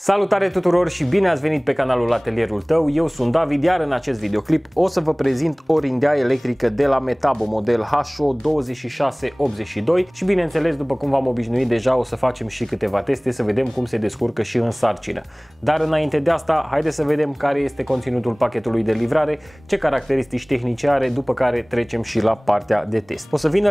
Salutare tuturor și bine ați venit pe canalul Atelierul tău, eu sunt David, iar în acest videoclip o să vă prezint o rindea electrică de la Metabo model HO2682 și bineînțeles, după cum v-am obișnuit deja, o să facem și câteva teste să vedem cum se descurcă și în sarcină. Dar înainte de asta, haideți să vedem care este conținutul pachetului de livrare, ce caracteristici tehnice are, după care trecem și la partea de test. O să vină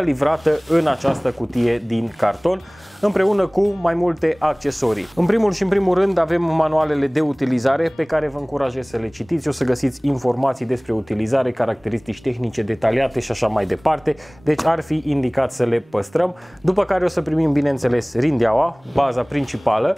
livrată în această cutie din carton, împreună cu mai multe accesorii. În primul și în primul rând avem manualele de utilizare pe care vă încurajez să le citiți. O să găsiți informații despre utilizare, caracteristici tehnice detaliate și așa mai departe. Deci ar fi indicat să le păstrăm. După care o să primim, bineînțeles, rindeaua, baza principală.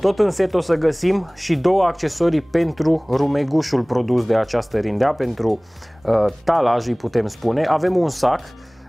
Tot în set o să găsim și două accesorii pentru rumegușul produs de această rindea, pentru uh, talaj îi putem spune. Avem un sac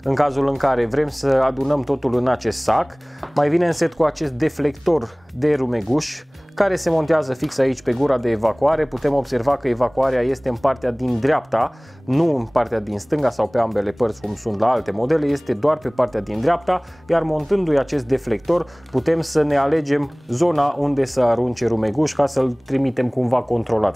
în cazul în care vrem să adunăm totul în acest sac. Mai vine în set cu acest deflector de rumeguș care se montează fix aici pe gura de evacuare. Putem observa că evacuarea este în partea din dreapta, nu în partea din stânga sau pe ambele părți cum sunt la alte modele, este doar pe partea din dreapta, iar montându-i acest deflector putem să ne alegem zona unde să arunce rumeguș ca să-l trimitem cumva controlat,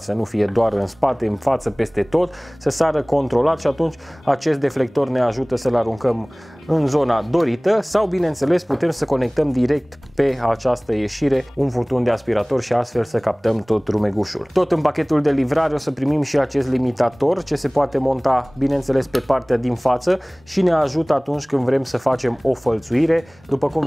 să nu fie doar în spate, în față, peste tot, să sară controlat și atunci acest deflector ne ajută să-l aruncăm în zona dorită sau bineînțeles putem să conectăm direct pe această ieșire un furtun de aspirator și astfel să captăm tot rumegușul. Tot în pachetul de livrare o să primim și acest limitator ce se poate monta bineînțeles pe partea din față și ne ajută atunci când vrem să facem o fălțuire. După cum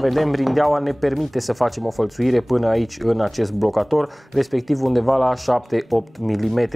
vedem, rindeaua ne permite să facem o fălțuire până aici în acest blocator, respectiv undeva la 7-8 mm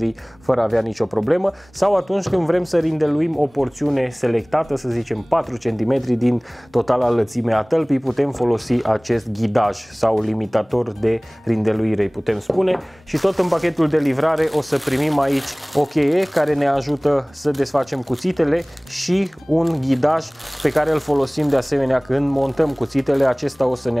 fără a avea nicio problemă sau atunci când vrem să rindeluim o porțiune selectată, să zicem 4 cm din totala lățime a tălpii, putem folosi acest ghidaj sau limitator de rindeluire, putem spune. Și tot în pachetul de livrare o să primim aici o cheie care ne ajută să desfacem cuțitele și un ghidaj pe care îl folosim de asemenea când montăm cuțitele. Acesta o să ne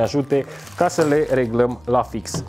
ajute ca să le reglăm la fix.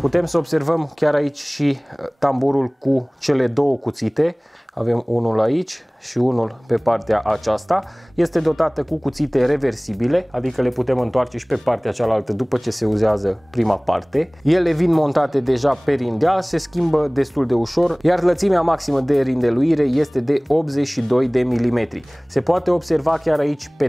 Putem să observăm chiar aici și tamburul cu cele două cuțite. Avem unul aici și unul pe partea aceasta. Este dotată cu cuțite reversibile, adică le putem întoarce și pe partea cealaltă după ce se uzează prima parte. Ele vin montate deja pe rindea, se schimbă destul de ușor, iar lățimea maximă de rindeluire este de 82 de mm. Se poate observa chiar aici pe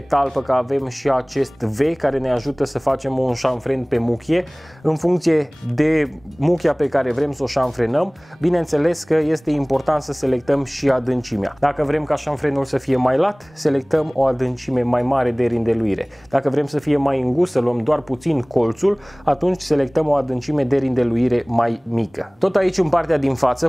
talpă că avem și acest V care ne ajută să facem un șanfren pe muchie în funcție de muchia pe care vrem să o șanfrenăm. Bineînțeles că este important să selectăm și adâncimea. Dacă vrem ca șanfrenul să fie mai lat, selectăm o adâncime mai mare de rindeluire. Dacă vrem să fie mai îngust, să luăm doar puțin colțul, atunci selectăm o adâncime de rindeluire mai mică. Tot aici în partea din față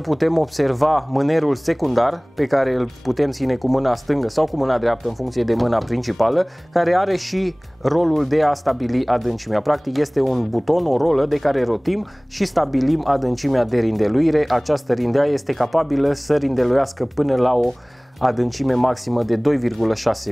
putem observa mânerul secundar pe care îl putem ține cu mâna stângă sau cu mâna dreaptă în funcție de mâna principală, care are și rolul de a stabili adâncimea. Practic este un buton, o rolă de care rotim și stabilim adâncimea de rindeluire. Această rindea este capabilă să rindeluiască până la o adâncime maximă de 2,6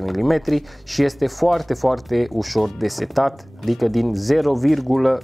mm și este foarte, foarte ușor de setat, adică din 0,1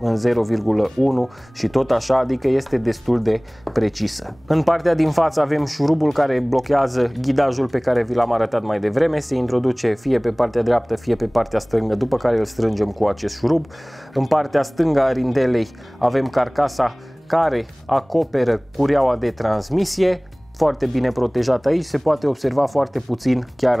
în 0,1 și tot așa, adică este destul de precisă. În partea din față avem șurubul care blochează ghidajul pe care vi l-am arătat mai devreme, se introduce fie pe partea dreaptă, fie pe partea stângă, după care îl strângem cu acest șurub. În partea stângă a rindelei avem carcasa care acoperă cureaua de transmisie, foarte bine protejat aici, se poate observa foarte puțin chiar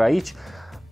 aici.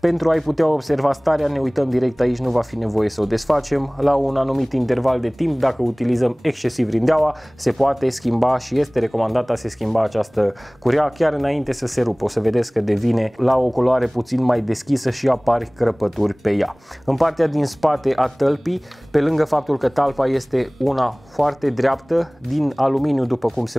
Pentru a-i putea observa starea, ne uităm direct aici, nu va fi nevoie să o desfacem. La un anumit interval de timp, dacă utilizăm excesiv rindeaua, se poate schimba și este recomandat a se schimba această curea chiar înainte să se rupă. O să vedeți că devine la o culoare puțin mai deschisă și apar crăpături pe ea. În partea din spate a tălpii, pe lângă faptul că talpa este una foarte dreaptă, din aluminiu după cum se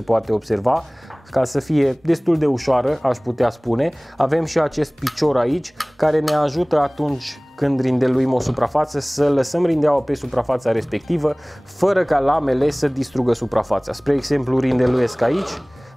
poate observa, ca să fie destul de ușoară, aș putea spune. Avem și acest picior aici care ne ajută atunci când rindeluim o suprafață să lăsăm rindeaua pe suprafața respectivă fără ca lamele să distrugă suprafața. Spre exemplu, rindeluiesc aici,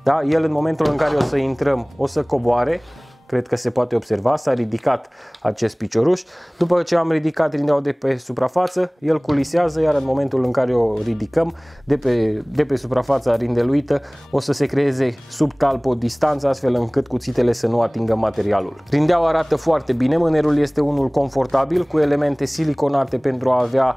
da? el în momentul în care o să intrăm o să coboare, cred că se poate observa, s-a ridicat acest picioruș. După ce am ridicat rindeaua de pe suprafață, el culisează, iar în momentul în care o ridicăm de pe, de pe suprafața rindeluită, o să se creeze sub talp o distanță, astfel încât cuțitele să nu atingă materialul. Rindeaua arată foarte bine, mânerul este unul confortabil, cu elemente siliconate pentru a avea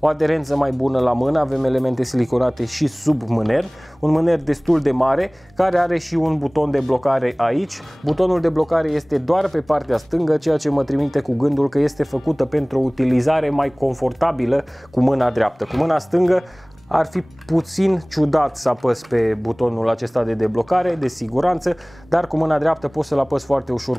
o aderență mai bună la mână, avem elemente siliconate și sub mâner, un mâner destul de mare, care are și un buton de blocare aici. Butonul de blocare este doar pe partea stângă, ceea ce mă trimite cu gândul că este făcută pentru o utilizare mai confortabilă cu mâna dreaptă. Cu mâna stângă ar fi puțin ciudat să apăs pe butonul acesta de deblocare, de siguranță, dar cu mâna dreaptă pot să-l apăs foarte ușor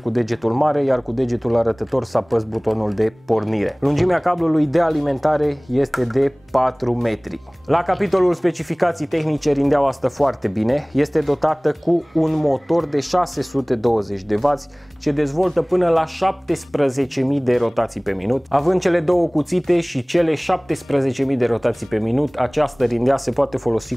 cu degetul mare, iar cu degetul arătător să apăs butonul de pornire. Lungimea cablului de alimentare este de 4 metri. La capitolul specificații tehnice, rindeaua stă foarte bine. Este dotată cu un motor de 620 de W ce dezvoltă până la 17.000 de rotații pe minut. Având cele două cuțite și cele 17.000 de rotații pe minut, această rindea se poate folosi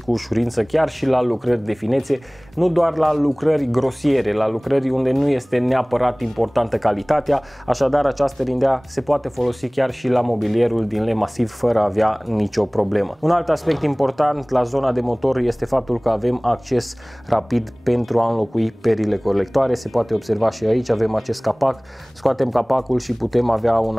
cu ușurință chiar și la lucrări de finețe, nu doar la lucrări grosiere, la lucrări unde nu este neapărat importantă calitatea, așadar această rindea se poate folosi chiar și la mobilierul din lemn masiv fără a avea nicio problemă. Un alt aspect important la zona de motor este faptul că avem acces rapid pentru a înlocui perile colectoare, se poate observa și aici avem acest capac, scoatem capacul și putem avea un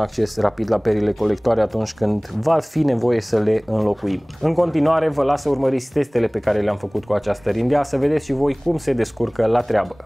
acces rapid la perile colectoare atunci când va fi nevoie să le înlocuim. În continuare vă las să urmăriți testele pe care le-am făcut cu această rindea, să vedeți și voi cum se descurcă la treabă.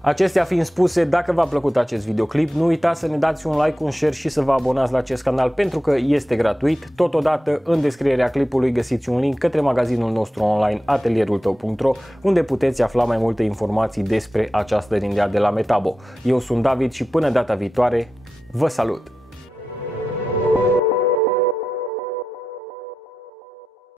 Acestea fiind spuse, dacă v-a plăcut acest videoclip, nu uitați să ne dați un like, un share și să vă abonați la acest canal pentru că este gratuit. Totodată, în descrierea clipului găsiți un link către magazinul nostru online atelierul unde puteți afla mai multe informații despre această rindea de la Metabo. Eu sunt David și până data viitoare, vă salut!